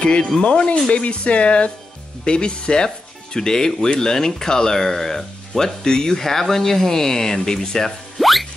Good morning, baby Seth. Baby Seth, today we're learning color. What do you have on your hand, baby Seth?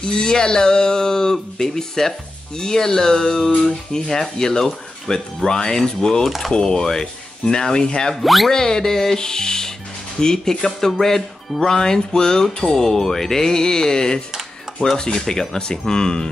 Yellow, baby Seth, yellow. He have yellow with Ryan's World toy. Now we have reddish. He pick up the red Ryan's World toy. There he is. What else you can pick up? Let's see. Hmm.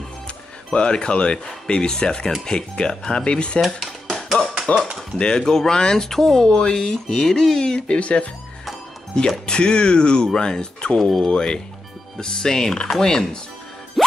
What other color baby Seth's gonna pick up? Huh, baby Seth? Oh, oh, there go Ryan's toy. Here it is, baby Seth. You got two Ryan's toy. The same, twins.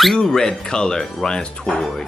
Two red color Ryan's toy.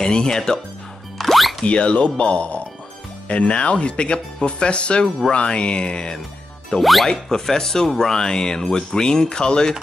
And he had the yellow ball. And now he's picking up Professor Ryan. The white Professor Ryan with green colored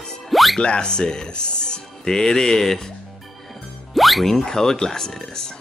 glasses. There it is. Green colored glasses.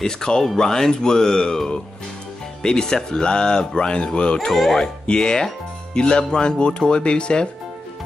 It's called Ryan's World. Baby Seth love Ryan's World toy. Yeah? You love Ryan's World toy, Baby Seth?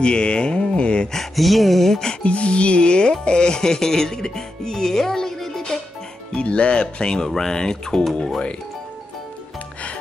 Yeah. Yeah. Yeah. look at that. Yeah, look at that. He love playing with Ryan's toy.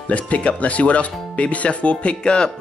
Let's pick up, let's see what else Baby Seth will pick up.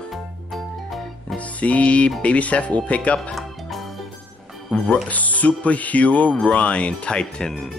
Let's see, Baby Seth will pick up R Superhero Ryan Titan.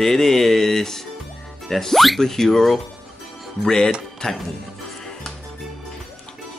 There it is. That superhero red Titan.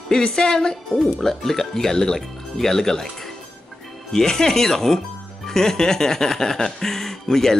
Baby Seth, look, oh, look, look, up. you gotta look like, you gotta look alike. Yeah, he's a who. we got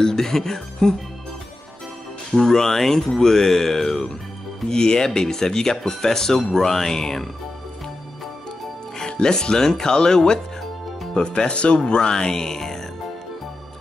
Ryan's Whoa. Yeah, baby Seth, you got Professor Ryan. Let's learn color with Professor Ryan.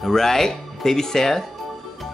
Alright, baby Seth?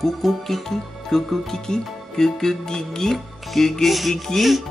Cuckoo kiki, cuckoo kiki, cuckoo kiki, cuckoo kiki.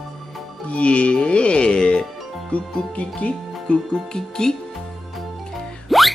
Yeah. Cuckoo kiki, cuckoo kiki.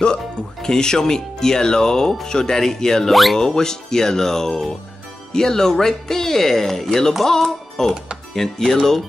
Oh, can you show me yellow? Show daddy yellow. What's yellow? Yellow right there. Yellow ball. Oh, and yellow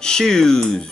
shoes.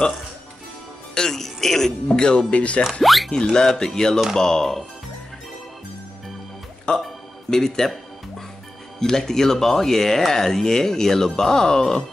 Oh, oh there we go, baby Seth. He loved the yellow ball. Baby Step. You like the yellow ball? Yeah, yeah, yellow ball.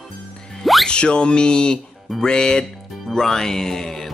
Show me red Ryan.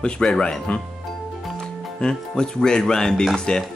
Which red Ryan, hmm? Huh? What's red Ryan, baby Seth?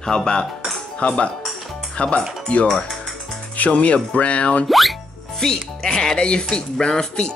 How about, how about, how about your, show me a brown feet. Ah, your feet, brown feet.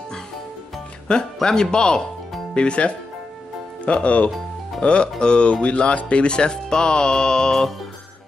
Huh? What to your ball, baby Seth? Uh-oh. Uh-oh, we lost baby Seth's ball.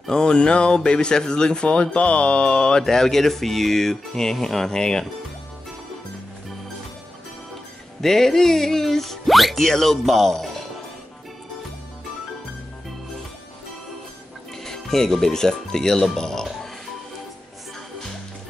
Oh no, baby Seth is looking for his ball. Dad will get it for you. Hang on, hang on. There it is. The yellow ball. Here you go, baby Seth. The yellow ball.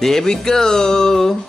There we go.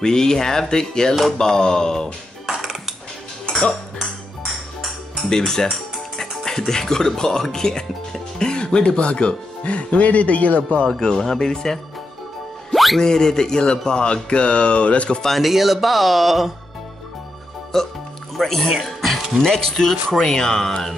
We have the yellow ball. Oh. Baby Seth. there go the ball again. Where'd the ball go? Where did the yellow ball go, huh, baby Seth? Where did the yellow ball go? Let's go find the yellow ball. Oh, right here. Next to the crayon.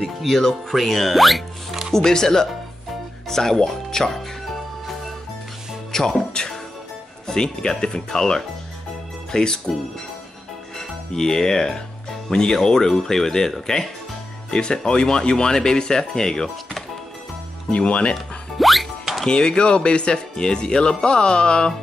The yellow crayon. Ooh, baby Seth, look. Sidewalk, chalk. Chalked. See, you got different color. Play school. Yeah. When you get older, we play with this, okay? Baby Seth, oh, you want you want it, baby Seth? Here you go. You want it? Here we go, baby Seth. Here's the yellow ball.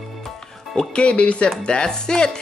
Okay, baby Seth, that's it.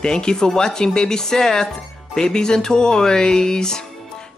Thank you for watching, baby Seth. Babies and toys.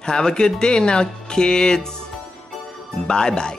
Have a good day now, kids. Bye-bye.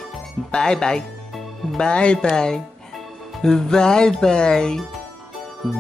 Bye-bye. Bye-bye. Bye-bye.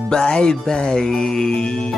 Bye-bye.